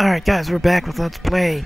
Alright guys, we're back with Let's Play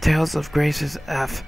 Tales of Graces F.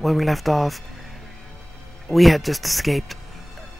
Where we left off, we had just escaped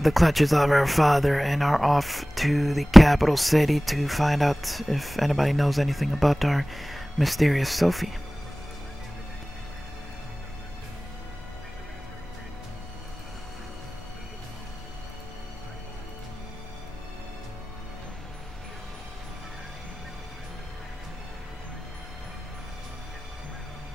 the clutches of our father and are off to the capital city to find out if anybody knows anything about our mysterious Sophie.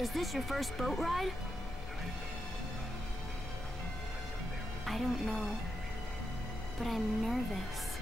Is this your first boat ride? I don't know, but I'm nervous.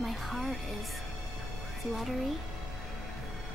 My heart is fluttery.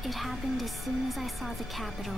It happened as soon as I saw the capital.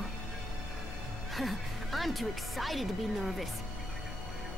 I'm too excited to be nervous.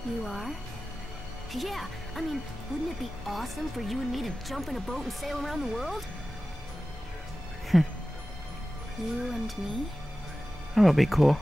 You are? Yeah, I mean, wouldn't it be awesome for you and me to jump in a boat and sail around the world? you and me? That would be cool.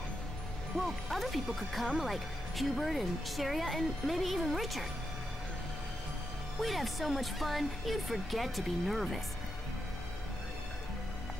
Well, other people could come, like Hubert and Cheria, and maybe even Richard. We'd have so much fun, you'd forget to be nervous.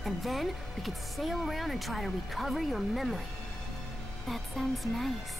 And then we could sail around and try to recover your memory. That sounds nice.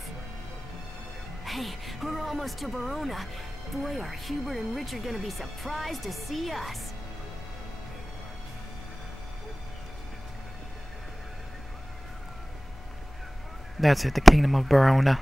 Hey, we're almost to Barona. Boy, are Hubert and Richard gonna be surprised to see us. That's it, the Kingdom of Barona.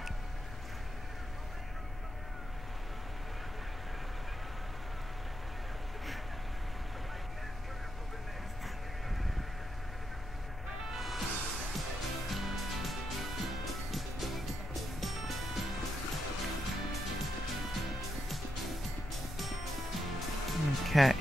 Okay.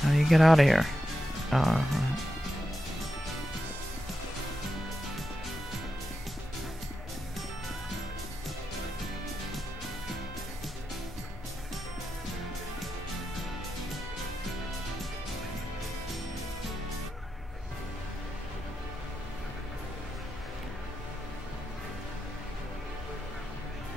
How do you get out of here? Uh, Man,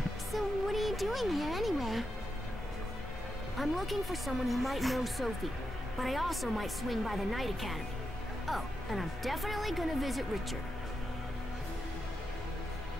so what are you doing here anyway? I'm looking for someone who might know Sophie, but I also might swing by the Knight Academy. Oh, and I'm definitely gonna visit Richard.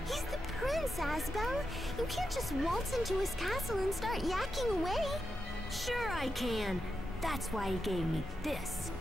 He's the prince, Asbel. You can't just waltz into his castle and start yakking away. Sure I can. That's why he gave me this.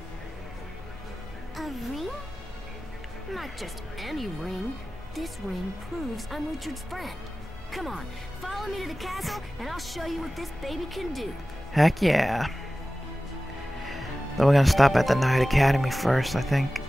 A ring? Not just any ring. This ring proves I'm Richard's friend. Come on, follow me to the castle, and I'll show you what this baby can do. Heck yeah. Though we're gonna stop at the Knight Academy first, I think.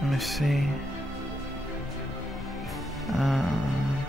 Let me see. Uh,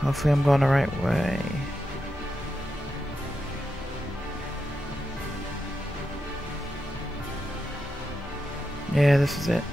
hopefully I'm going the right way. Yeah, this is it.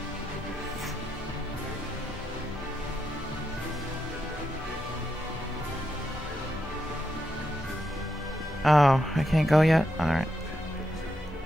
Oh, I can't go yet? Alright.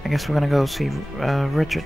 I guess we're gonna go see uh, Richard.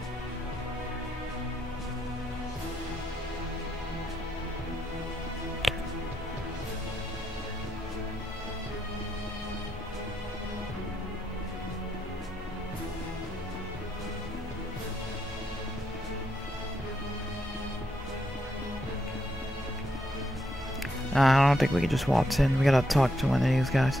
Uh, I don't think we can just waltz in. We gotta talk to one of these guys.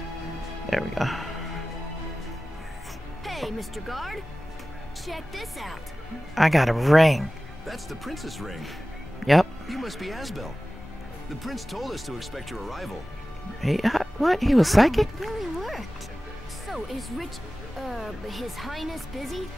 There we go. Hey, Mr. Guard. Check this out. I got a ring. That's the princess ring. Yep. You must be Asbel. The prince told us to expect your arrival. He, uh, what? He was psychic? It really worked. So, is Rich, uh, His Highness busy?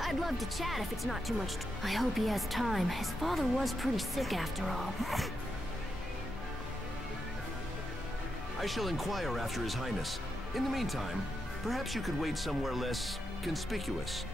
I'd love to chat if it's not too much. T I hope he has time. His father was pretty sick after all. I shall inquire after his highness. In the meantime, perhaps you could wait somewhere less conspicuous.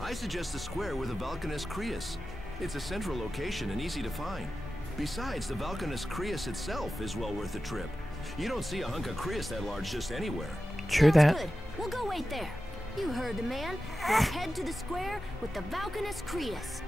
I suggest the square with the Valkanus Creus. It's a central location and easy to find. Besides, the Valkanus Creus itself is well worth the trip. You don't see a hunk of Creus that large just anywhere. True Sounds that. good. We'll go wait there. You heard the man. We'll head to the square with the Valkanus Creus.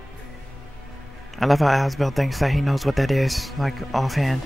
I love how Asbel thinks that he knows what that is, like offhand.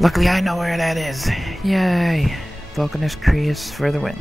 Luckily, I know where that is. Yay! Vulcanus Creus for the win.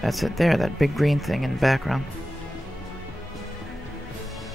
That's it there, that big green thing in the background.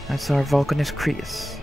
That's our Vulcanus Creus.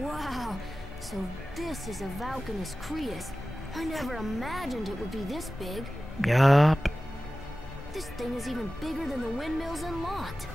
Wow. So this is a Vulcanus Creus. I never imagined it would be this big. Yup. This thing is even bigger than the windmills in Lhant.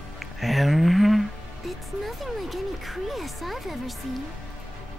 And It's nothing like any Creus I've ever seen.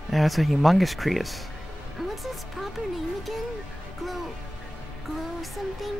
that's a humongous Creus. What's its proper name again? Glow... Glow something?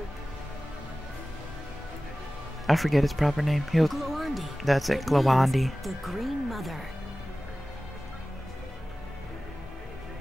I forget its proper name. He'll. Glowandi. That's it, It Glowandi. The Green Mother.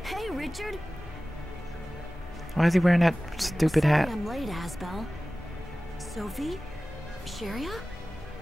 Hey, Richard. Why is he wearing that stupid hat? I'm late, Asbel. Sophie? Cheria?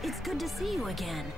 It's good to see you again.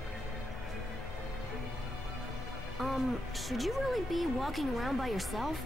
Um, should you really be walking around by yourself?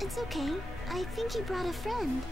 It's okay. I think he brought a friend.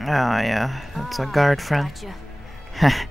Oh yeah, that's a Ah, guard friend. Gotcha.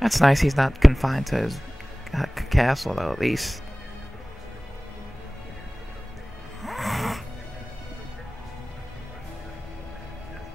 That's nice. He's not confined to his castle, though. At least.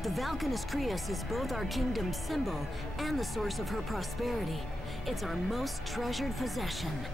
The Valkanus Creus is both our kingdom's symbol and the source of her prosperity. It's our most treasured possession.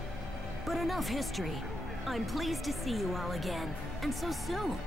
But enough history. I'm pleased to see you all again, and so soon.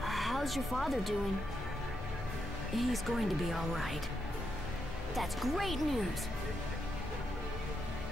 How's your father doing? He's going to be all right. That's great news.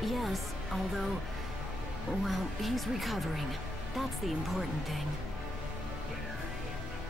Yes, although, well, he's recovering. That's the important thing.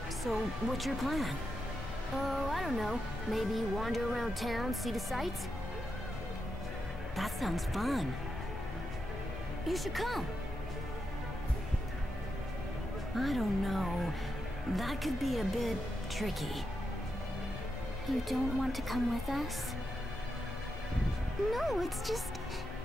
So, what's your plan? Oh, I don't know. Maybe wander around town, see the sights? That sounds fun. You should come. I don't know. That could be a bit tricky. You don't want to come with us? No, it's just...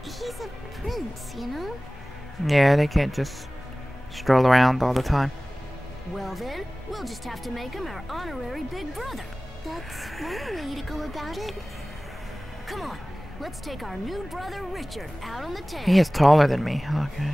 He's a prince, you know? Yeah, they can't just stroll around all the time. Well then, we'll just have to make him our honorary big brother. That's one way to go about it. Come on, let's take our new brother Richard out on the town. He is taller than me. Okay.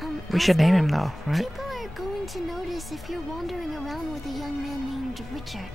Um, We should name him though, right? People are going to notice if you're wandering around with a young man named Richard.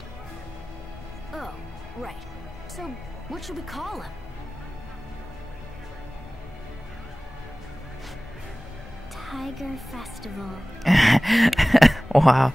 Oh, right. So, what should we call him? Tiger Festival. wow.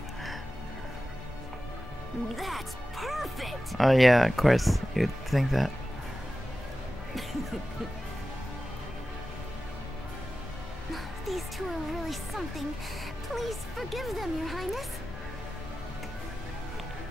That's perfect! Oh yeah, of course. You'd think that. These two are really something. Please forgive them, Your Highness.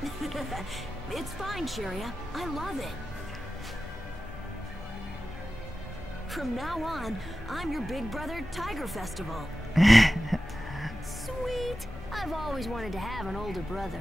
It's fine, Cheria. I love it. From now on, I'm your big brother Tiger Festival. Sweet! I've always wanted to have an older brother.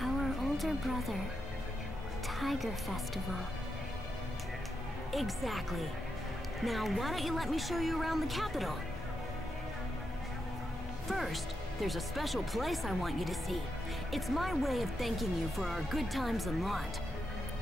Our older brother. Tiger Festival. Exactly. Now, why don't you let me show you around the capital? First, there's a special place I want you to see. It's my way of thanking you for our good times in Lhant.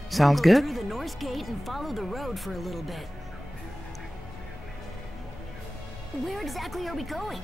Sounds good. through the north gate and follow the road for a little bit. Where exactly are we going?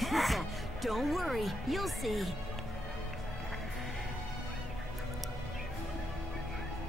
Don't worry, you'll see.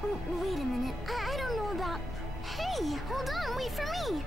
Wait a minute. I, I don't know about... Hey, hold on, wait for me.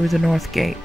Through the north gate.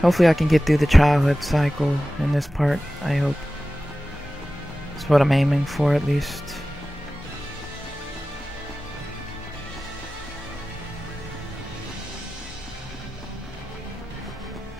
Hopefully I can get through the childhood cycle in this part, I hope. That's what I'm aiming for at least.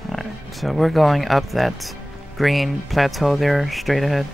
Alright, so we're going up that green plateau there, straight ahead.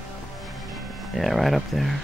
Yeah, right up there.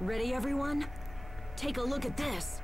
Ready, everyone? Take a look at this.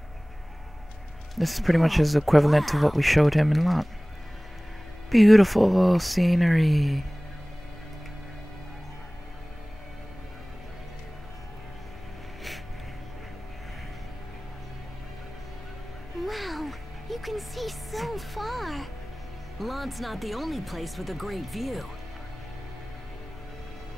This is pretty much his equivalent to what we showed him in Lhant. Beautiful scenery. You so far. Lhant's not the only place with a great view.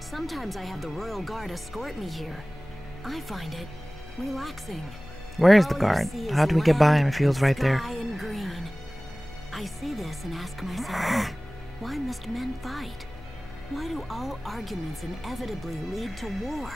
Sometimes I have the Royal Guard escort me here. I find it relaxing. Where is the All you guard? How do we get by him land if he was right there? green. I see this and ask myself, why must men fight? Why do all arguments inevitably lead to war?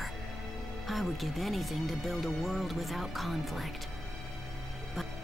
I would give anything to build a world without conflict.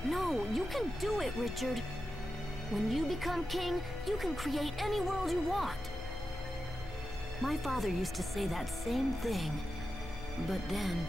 No, you can do it, Richard. When you become king, you can create any world you want. My father used to say that same thing. But then,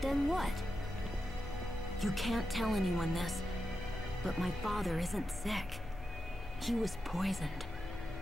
Then what? you can't tell anyone this, but my father isn't sick. He was poisoned.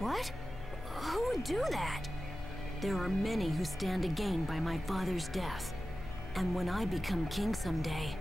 What? Who would do that? There are many who stand to gain by my father's death. And when I become king someday,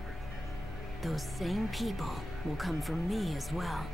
those same people will come for me as well.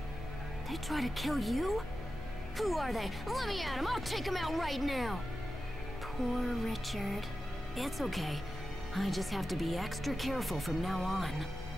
They try to kill you? Who are they? Let me at them. I'll take them out right now. Poor Richard. It's okay. I just have to be extra careful from now on.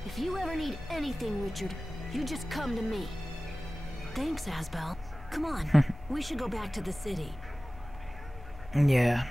If you ever need anything, Richard, you just come to me. Thanks, Asbel. Come on, we should go back to the city. Yeah.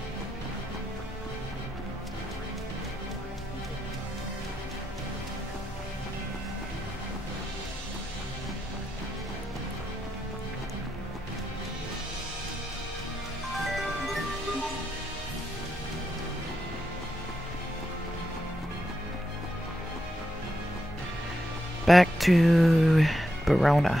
Back to Barona.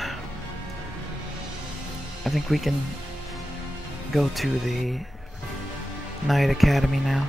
I think we can go to the Knight Academy now.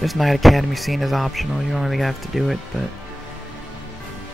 This Knight Academy scene is optional. You don't really have to do it, but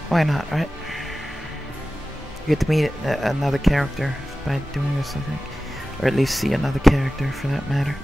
why not, right? You get to meet another character by doing this, I think. Or at least see another character for that matter.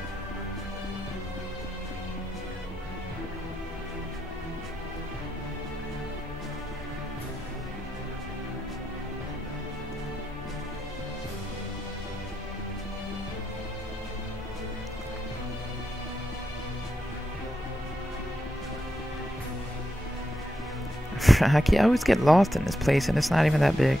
I always get lost in this place and it's not even that big.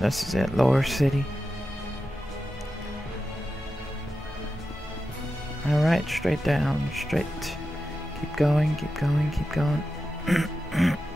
This is it, Lower City. Alright, straight down, straight. Keep going, keep going, keep going.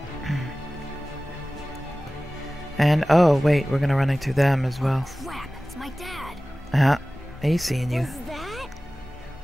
and, oh, wait, we're gonna run into them as well. Crap, it's my dad. Uh, he's seeing you. Is that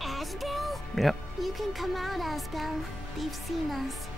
Asbel? Yep. You can come out, Asbel. They've seen us.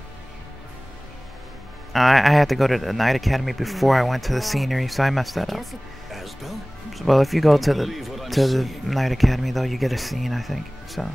I, I had to go to the Knight Academy before I went to the scenery, so I messed that up. Asbel? Well, if you go to the believe what I'm to the seeing. Knight Academy, though, you get a scene, I think. So,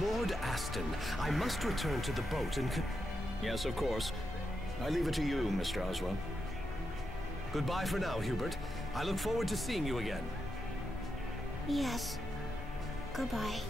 Lord Aston, I must return to the boat and... Yes, of course. I leave it to you, Mr. Oswald. Goodbye for now, Hubert. I look forward to seeing you again. Yes. Goodbye.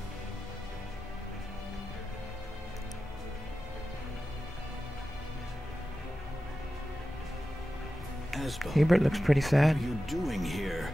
Asbel, Hubert looks pretty what sad. are you doing here?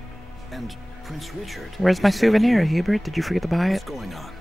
And Prince Richard? Where's my souvenir, you? Hubert? Did you forget to buy What's it? going on?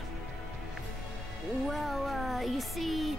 Well, uh, you see,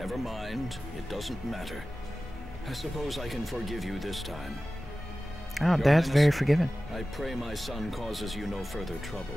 Never mind. It doesn't matter. I suppose I can forgive you this time. Oh, Your Dad's very forgiving. I pray my son causes you no further trouble.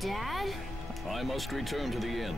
Dad? I must return to the inn.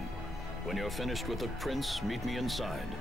When you're finished with the prince, meet me inside.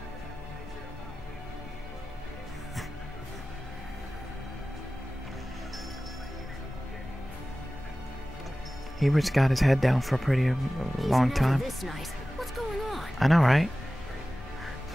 Hubert's got his head down for a pretty He's long time. This nice. What's going on? I know, right?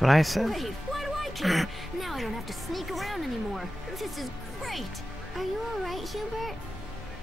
That's what I said. Wait, why do I care? now I don't have to sneak around anymore. This is great. Are you alright, Hubert?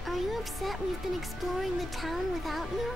Are you upset we've been exploring the town without you?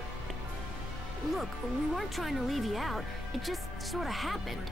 Look, we weren't trying to leave you out. It just sort of happened.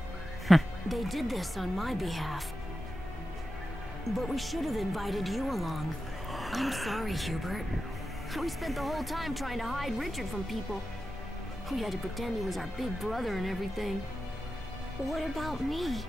They did this on my behalf. But we should have invited you along. I'm sorry, Hubert. We spent the whole time trying to hide Richard from people. We had to pretend he was our big brother and everything. What about me?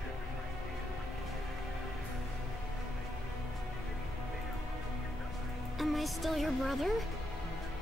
Am I still your brother?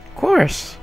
Of course.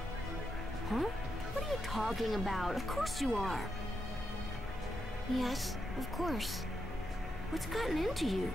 Huh? What are you talking about? Of course you are. Yes, of course. What's gotten into you?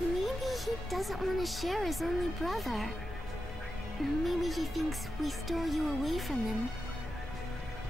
Maybe he doesn't want to share his only brother. Maybe he thinks we stole you away from him.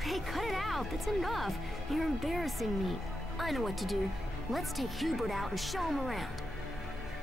Hey, cut it out. That's enough. You're embarrassing me. I know what to do. Let's take Hubert out and show him around.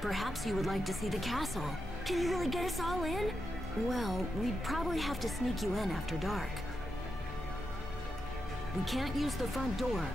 Perhaps you would like to see the castle. Can you really get us all in? Well, we'd probably have to sneak you in after dark. We can't use the front door,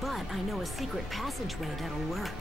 but I know a secret passageway that'll work.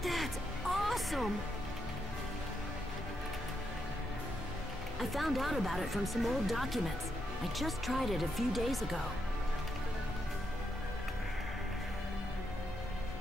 That's awesome. I found out about it from some old documents. I just tried it a few days ago.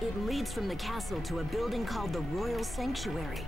It leads from the castle to a building called the Royal Sanctuary.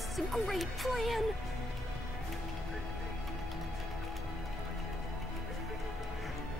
This is a great plan.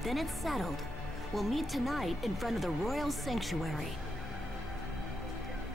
Then it's settled. We'll meet tonight in front of the Royal Sanctuary.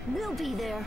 We'll be there.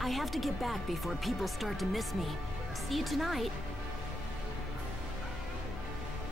I have to get back before people start to miss me. See you tonight.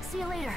See you later.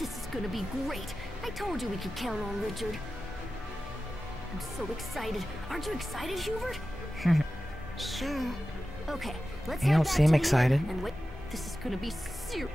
This is gonna be great. I told you we could count on Richard. I'm so excited. Aren't you excited, Hubert? Sure. Okay, let's You don't seem to the inn excited. This is gonna be serious.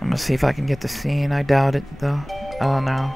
I'm gonna see if I can get the scene. I doubt it, though. Oh, no.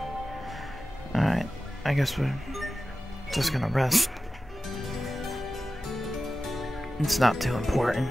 Alright. I guess we're just gonna rest. It's not too important.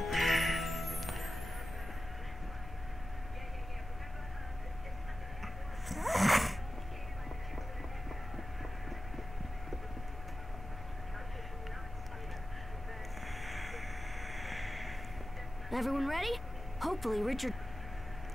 Everyone ready?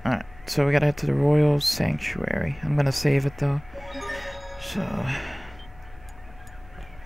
Alright, so we gotta head to the Royal Sanctuary. I'm gonna save it though. So.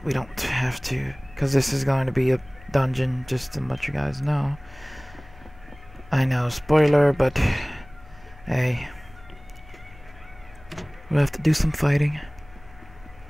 We don't have to. Because this is going to be a dungeon, just to let you guys know. I know, spoiler, but. Hey. We'll have to do some fighting.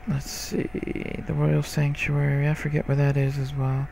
Let's see. The Royal Sanctuary. I forget where that is as well.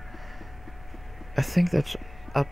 I think that's up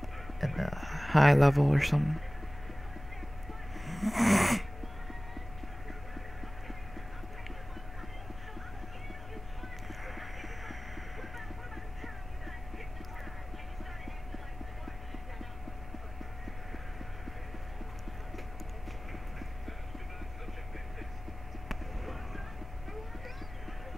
high level or something.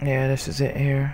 Yeah, this is it here.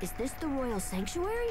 Is this the Royal Sanctuary?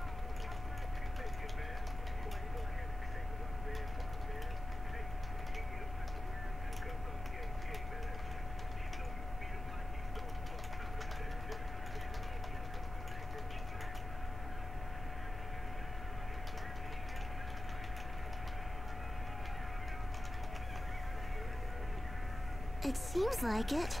It seems like it.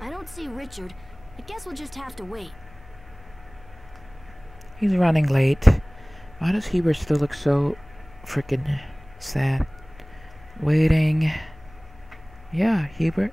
I don't see Richard. I guess we'll just have to wait. He's running late. Why does Hubert still look so freaking sad? Waiting. Yeah, Hubert,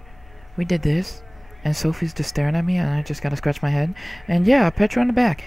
we did this. And Sophie's just staring at me, and I just gotta scratch my head. And yeah, Petra on the back.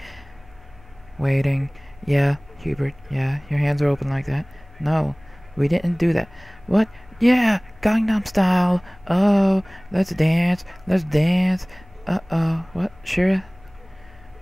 Waiting. Yeah, Hubert, yeah, your hands are open like that. No, we didn't do that. What? Yeah, Gangnam Style. Oh, let's dance. Let's dance. Uh-oh. What? Cheria?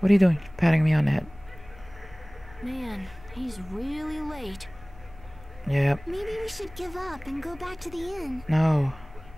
What are you doing? Patting me on the head. Man, he's really late. Yep. Maybe we should give up and go back to the inn. No.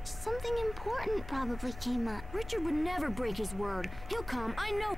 Something important probably came up. Richard would never break his word. He'll come, I know.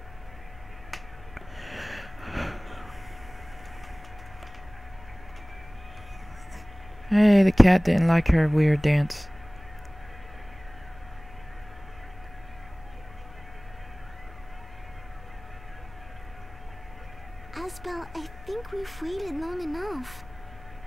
Hey, the cat didn't like her weird dance. Asbel, I think we've waited long enough.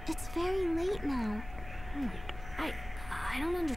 It's very late now. Hmm, I I don't under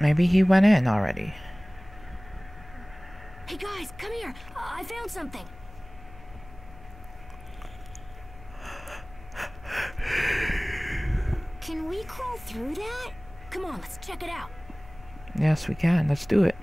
Maybe he went in already. Hey guys, come here. I found something. Can we crawl through that? Come on, let's check it out. Yes, we can. Let's do it.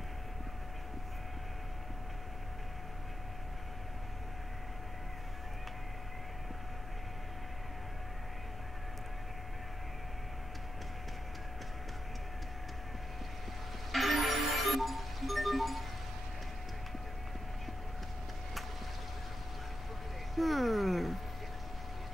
Hmm.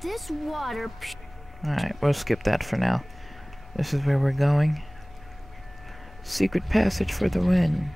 This water Alright, we'll skip that for now. This is where we're going. Secret passage for the win.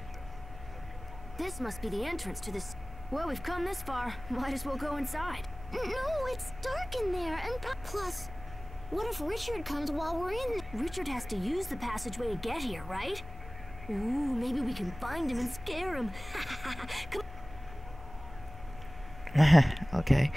This must be the entrance to this. Well, we've come this far. Might as well go inside. No, it's dark in there, and plus, what if Richard comes while we're in? Richard has to use the passageway to get here, right? Ooh, maybe we can find him and scare him. Come okay.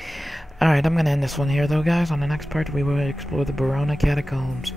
Alright, I'm gonna end this one here though, guys. On the next part, we will explore the Barona Catacombs.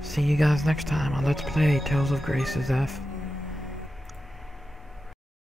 See you guys next time on Let's Play Tales of Graces F.